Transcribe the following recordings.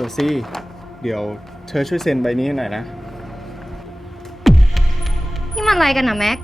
อซีเดี๋ยวเธอช่วยเซ็นใบนี้ให้หน่อยนะ นี่มันอะไรกันนะแม็ก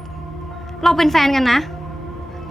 เราเป็นแฟนกันนะ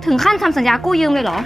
ถึงขั้นทำสัญญากู้ยืมเลยเหรอ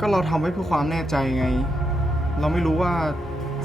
ก็เราทำไว้เพื่อความแน่ใจไง เราไม่รู้ว่า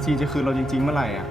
ซีจะคืนเราจริง ๆ เมื่อไหร่อะ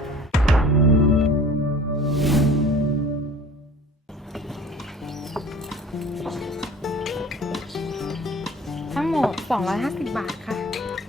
ทั้งหมด 250 บาทค่ะ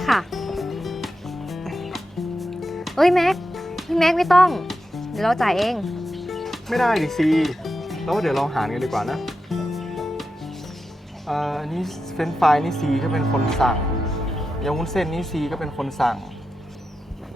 ค่ะ เอ้ยแม็กพี่แม็กไม่ต้อง เดี๋ยวเราจ่ายเอง ไม่ได้ดิซีแล้วว่าเดี๋ยวเราหารกันดีกว่านะเอ่ออันนี่เฟรนช์ฟรายนี่ซีก็เป็นคนสั่งยำวุ้นเส้นนี่ซีก็เป็นคนสั่ง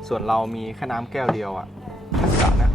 ส่วนเรามีแค่น้ำแก้วเดียวอะห้าสิบบาทนะ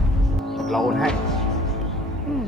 เราโอนให้ อืม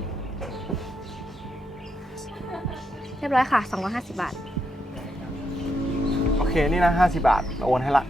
เรียบร้อยค่ะ 250 บาท โอเค นี่นะห้าสิบบาทเราโอนให้ละ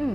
อืม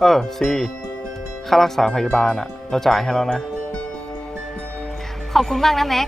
เออซีค่ารักษาพยาบาลอะเราจ่ายให้แล้วนะ ขอบคุณมากนะแม็ก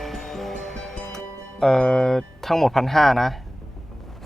เอ่อ ทั้งหมดพันห้านะ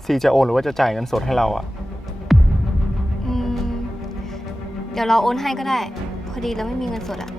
ซีจะโอนหรือว่าจะจ่ายเงินสดให้เราอะอืม เดี๋ยวเราโอนให้ก็ได้ พอดีเราไม่มีเงินสดอะ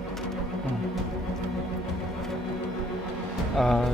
เอ่อ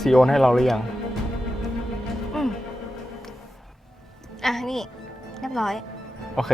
ซีโอนให้เราหรือยัง อืม อะ นี่ เรียบร้อย โอเค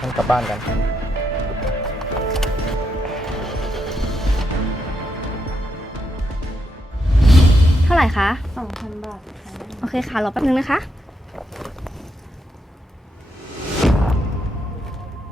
งั้นกลับบ้านกัน เท่าไหร่คะ2,000บาทค่ะโอเคค่ะ รอแป๊บนึงนะคะ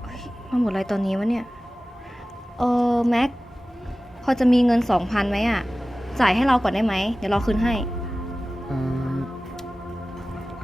เฮ้ยมาหมดอะไรตอนนี้วะเนี่ย เออแม็ก พอจะมีเงินสองพันไหมอะจ่ายให้เราก่อนได้ไหม เดี๋ยวเราคืนให้เอ่อ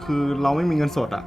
คือเราไม่มีเงินสดอะ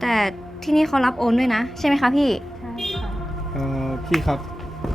แต่ที่นี่เขารับโอนด้วยนะ ใช่ไหมคะพี่ ใช่ค่ะ เอ่อพี่ครับ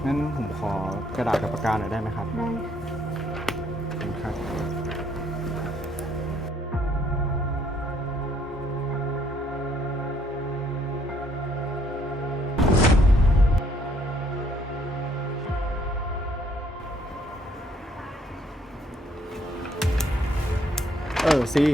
งั้นผมขอกระดาษกับปากกาหน่อยได้ไหมครับได้ขอบคุณครับ เออซี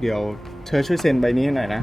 เดี๋ยวเธอช่วยเซ็นใบนี้ให้หน่อยนะ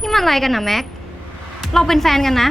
นี่มันอะไรกันนะแม็ก เราเป็นแฟนกันนะ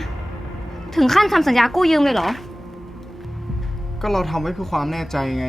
ถึงขั้นทำสัญญากู้ยืมเลยเหรอ ก็เราทำไว้เพื่อความแน่ใจไง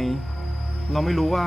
เราไม่รู้ว่า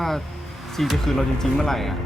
ซีจะคืนเราจริงๆเมื่อไหร่อะ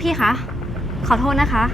พี่คะ ขอโทษนะคะ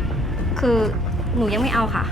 คือหนูยังไม่เอาค่ะ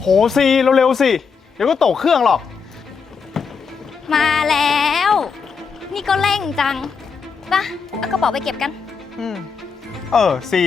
โหซีเร็วๆสิ เดี๋ยวก็ตกเครื่องหรอก มาแล้ว นี่ก็เร่งจังปะเอากระเป๋าไปเก็บกันเออซี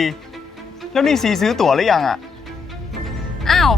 แล้วนี่ซีซื้อตั๋วหรือยังอะ อ้าว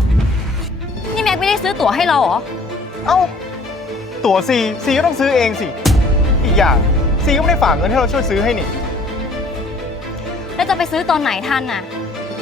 นี่แม็กไม่ได้ซื้อตั๋วให้เราเหรอ เอ้า ตั๋วซีซีก็ต้องซื้อเองสิ อีกอย่างซีก็ไม่ได้ฝากเงินให้เราช่วยซื้อให้นี่ แล้วจะไปซื้อตอนไหนทันน่ะ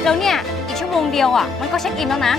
แล้วเนี่ย อีกชั่วโมงเดียวอะ มันก็เช็คอินแล้วนะ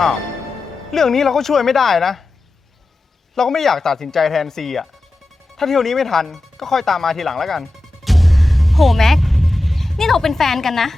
อ้าวเรื่องนี้เราก็ช่วยไม่ได้นะ เราก็ไม่อยากตัดสินใจแทนซีอะ ถ้าเที่ยวนี้ไม่ทันก็ค่อยตามมาทีหลังแล้วกัน โหแม็ก นี่เราเป็นแฟนกันนะ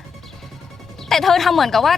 แต่เธอทำเหมือนกับว่า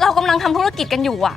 เรากำลังทำธุรกิจกันอยู่อะ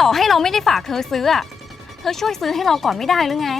ต่อให้เราไม่ได้ฝากเธอซื้ออะเธอช่วยซื้อให้เราก่อนไม่ได้หรือไง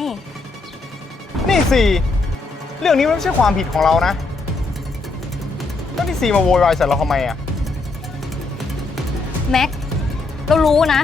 นี่ซีเรื่องนี้มันไม่ใช่ความผิดของเรานะแล้วนี่ซีมาโวยวายใส่เราทำไมอะ เรารู้นะ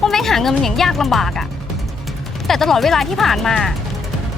ว่าแม็กหาเงินมันอย่างยากลำบากอะแต่ตลอดเวลาที่ผ่านมา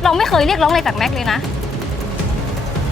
เราไม่เคยเรียกร้องอะไรจากแม็กเลยนะ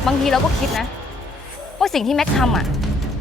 บางทีเราก็คิดนะ ว่าสิ่งที่แม็กทำอะ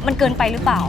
มันเกินไปหรือเปล่า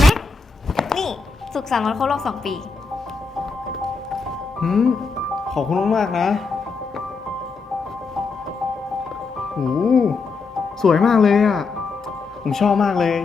แม็ก นี่ สุขสันต์วันครบรอบสองปี หืมขอบคุณมากๆนะโอ้สวยมากเลยอะ ผมชอบมากเลย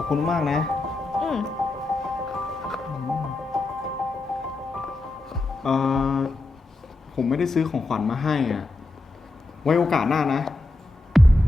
ขอบคุณมากนะ อืมเออผมไม่ได้ซื้อของขวัญมาให้อะ ไว้โอกาสหน้านะ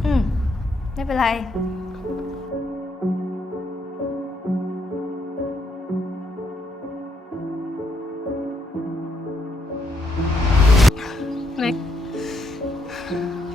อืมไม่เป็นไร เล็ก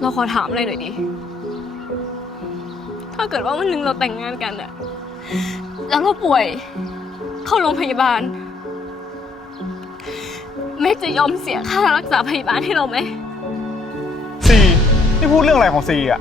เราขอถามอะไรหน่อยดี ถ้าเกิดว่าวันหนึ่งเราแต่งงานกันอะแล้วเราป่วย เข้าโรงพยาบาล แม่จะยอมเสียค่ารักษาพยาบาลให้เราไหมซีนี่พูดเรื่องอะไรของซีอะ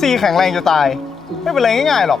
ซีแข็งแรงจะตาย ไม่เป็นไรง่ายๆหรอก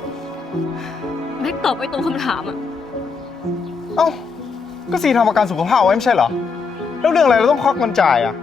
แม็กตอบไปตรงคำถามอะเอ้าก็ซีทำประกันสุขภาพไว้ไม่ใช่เหรอ แล้วเรื่องอะไรเราต้องควักเงินจ่ายอะ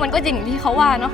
มันก็จริงอย่างที่เขาว่าเนาะ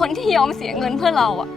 คนที่ยอมเสียเงินเพื่อเราอะ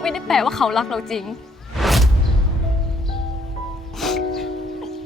ไม่ได้แปลว่าเขารักเราจริง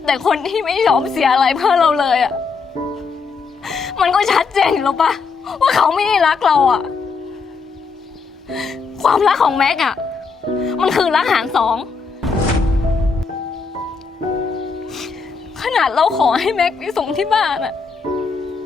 แต่คนที่ไม่ยอมเสียอะไรเพื่อเราเลยอะมันก็ชัดเจนอยู่แล้วปะว่าเขาไม่ได้รักเราอะความรักของแม็กอะมันคือรักหารสองขนาดเราขอให้แม็กไปส่งที่บ้านอะ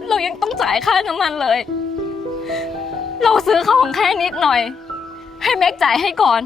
เรายังต้องจ่ายค่าน้ำมันเลย เราซื้อของแค่นิดหน่อย ให้แม็กจ่ายให้ก่อน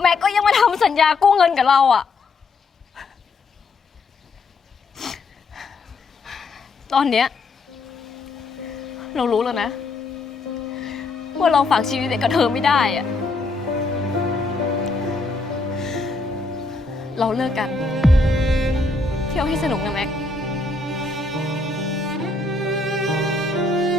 แม็กก็ยังมาทำสัญญากู้เงินกับเราอะตอนเนี้ยเรารู้แล้วนะ ว่าเราฝากชีวิตไว้กับเธอไม่ได้อะเราเลิกกัน เที่ยวให้สนุกนะแม็ก